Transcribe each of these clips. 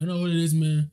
I know what it is, man.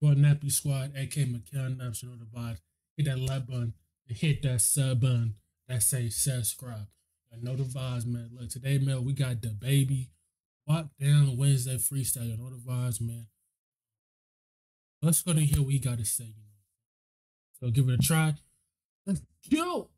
For Nappy Squad, AK Mickal Naps, know the vibes. Hit that like button hit that sub button that say subscribe. I know the vibes, man. Look, today, man, we got DaBaby Walk Down Wednesday freestyle. You know the vibes, man. Let's go and hear what he got to say, you know. So give it a try. Let's go.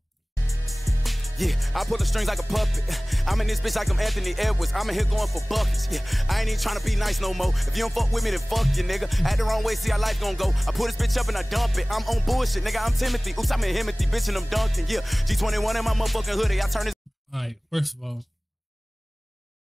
Yeah, I pull the strings like a puppet. I'm in this bitch like I'm Anthony Edwards. I'm in here going for buckets. Yeah, I ain't even trying to be nice no more. If you don't fuck with me, then fuck you, nigga. Act the wrong way, see how life gon' go. I pull this bitch up and I dump it. I'm on bullshit, nigga. I'm Timothy. Oops, I'm in Timothy, bitch, and I'm dunking. Yeah, G21 in my motherfucking hoodie. I turn this. All right, first of all,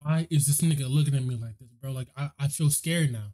why is this nigga looking at me like this, bro? Like, I, I feel scared now.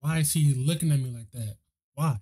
Why is he looking at me like that? Why?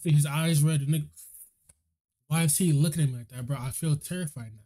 See his eyes red, the nigga. Why is he looking at me like that, bro? I feel terrified now.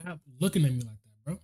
Stop looking at me like that, bro.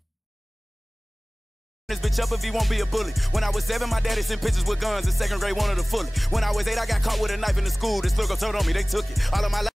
This bitch up if he won't be a bully. When I was seven, my daddy sent pictures with guns. In second grade, wanted to fully. When I was eight, I got caught with a knife in the school. This look told on me, they took it. All of my life.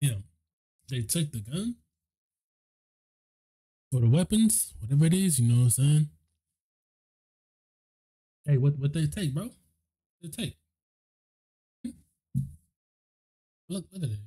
Yeah, they took the gun or the weapons, whatever it is. You know what I'm saying? Hey, what what they take, bro? What they take? Look, look at this.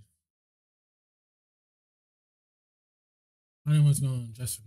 I know what's going on, Jester.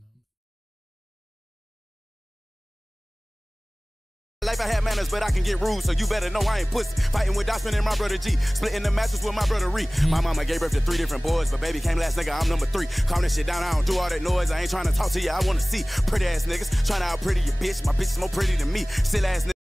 Life I had manners, but I can get rude, so you better know I ain't pussy. Fighting with Dosman and my brother G, splitting the matches with my brother Ree. Mm. My mama gave birth to three different boys, but baby came last nigga, I'm number three. Calm that shit down, I don't do all that noise. I ain't trying to talk to you, I wanna see pretty ass niggas trying to out pretty your bitch. My bitch is more pretty than me. Still ass niggas.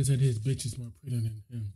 Nigga said his bitch is more pretty than him.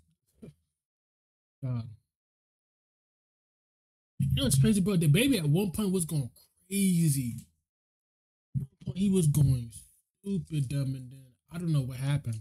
God. You know what's crazy, bro? DaBaby at one point was going crazy. He was going stupid dumb, and then I don't know what happened.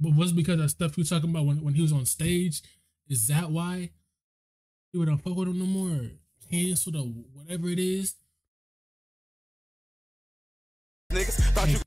But was because of stuff you were talking about when, when he was on stage? Is that why he would not fuck with him no more? Canceled or whatever it is? Niggas thought you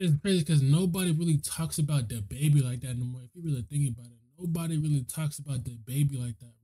it's crazy because nobody really talks about DaBaby like that no more. If you really think about it, nobody really talks about DaBaby like that.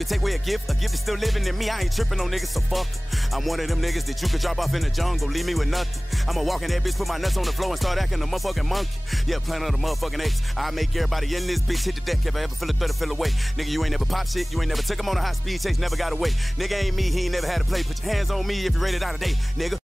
To take away a gift, a gift is still living in me. I ain't tripping on niggas, so fuck. I'm one of them niggas that you could drop off in the jungle, leave me with nothing. I'ma walk in that bitch, put my nuts on the floor and start acting a motherfucking monkey. Yeah, plan on the motherfucking X. I make everybody in this bitch hit the deck if I ever feel a threat or feel away. Nigga, you ain't never pop shit, you ain't never took him on a high speed chase, never got away. Nigga ain't me, he ain't never had to play. Put your hands on me if ready to die today, nigga.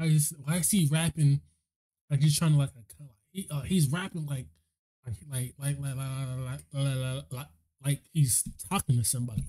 Is, why is he rapping like he's trying to like, he, uh, he's rapping like like like like like, like, like, like he's talking to somebody.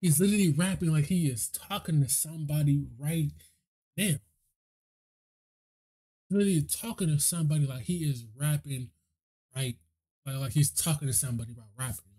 He's literally rapping like he is talking to somebody right now. Literally talking to somebody like he is rapping right, like, like he's talking to somebody about rapping.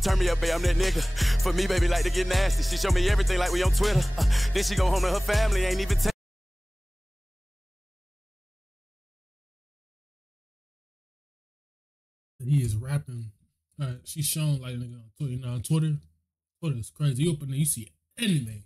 Turn me up, babe, I'm that nigga. For me, baby, like to get nasty. She show me everything like we on Twitter. Uh, then she go home to her family, ain't even tell. he is rapping. Uh, she's showing like nigga on Twitter. You know, on Twitter, Twitter is crazy. You open there, you see anything.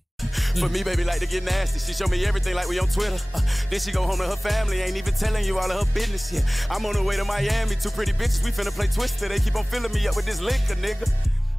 For me, baby, like to get nasty. She show me everything like we on Twitter. Uh, then she go home to her family, ain't even telling you all of her business. Yeah, I'm on the way to Miami. Two pretty bitches, we finna play Twister. They keep on filling me up with this liquor, nigga.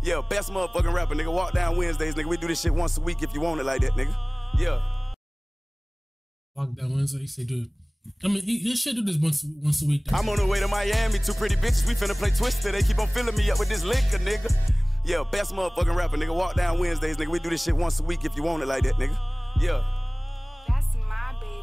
Yeah, best motherfucking rapper, nigga. Walk down Wednesdays, nigga. We do this shit once a week if you want it like that, nigga. Yeah. Walk down Wednesday, say, dude. I mean, he, he should do this once once a week. I'm on the way to Miami. Two pretty bitches, we finna play Twister. They keep on filling me up with this liquor, nigga. Yeah, best motherfucking rapper, nigga. Walk down Wednesdays, nigga. We do this shit once a week if you want it like that, nigga. Yeah. That's my baby.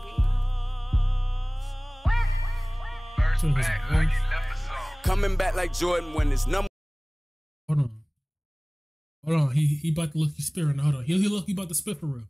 Back, Coming back like Jordan when it's number. Hold on. Hold on. He he about to look you spirit. Hold on. He he look he about to spit for real.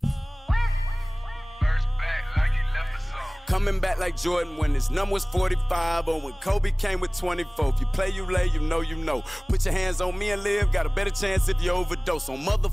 Coming back like Jordan when his number was 45 or when Kobe came with 24. If you play, you lay, you know, you know. Put your hands on me and live, got a better chance if you overdose on mother.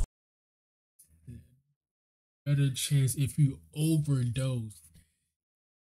Better chance if you overdose.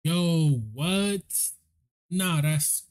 Yo, what? Nah, that's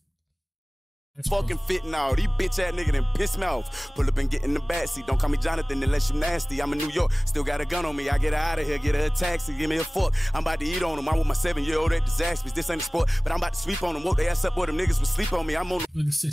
that's fucking fit now. These bitch ass nigga done piss off. Pull up and get in the backseat. Don't call me Jonathan unless you nasty. I'm in New York, still got a gun on me. I get her out of here, get her a taxi, give me a fuck. I'm about to eat on them. I'm with my seven year old at Disastrous. This ain't a sport, but I'm about to sweep on them. Woke their ass up where them niggas would sleep on me. I'm on. Nigga said,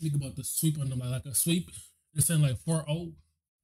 Think about the sweep on them, like a sweep. They're saying like 4 0,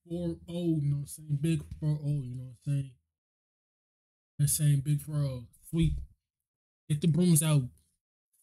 4 0, you know what I'm saying? Big 4 0, you know what I'm saying? They're saying big 4 0, sweep. Get the brooms out.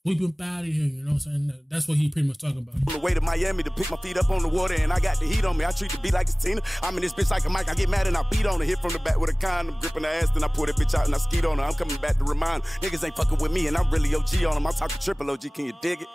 Sweep him out of here, you know what I'm saying? That's what he pretty much talking about. On the way to Miami to pick my feet up on the water, and I got the heat on me. I treat the beat like it's Tina. I'm in this bitch like a mic. I get mad and I beat on her. Hit from the back with a condom, gripping her ass. Then I pull that bitch out and I skeet on her. I'm coming back to remind niggas ain't fucking with me, and I'm really OG on them. I'm talking triple OG. Can you dig it?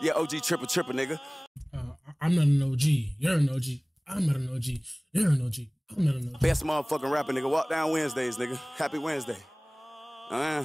Yeah, OG triple triple nigga. Uh, I'm not an OG. You're an OG. I'm not an OG. You're an OG. I'm not an OG. Best motherfucking rapper, nigga. Walk down Wednesdays, nigga. Happy Wednesday. Uh.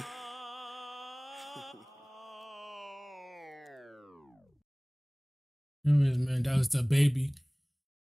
Man, that was DaBaby.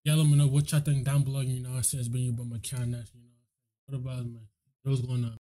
Y'all let me know what y'all think down below. You know, I said it's been your boy McCann. You know, what about man? What's going on?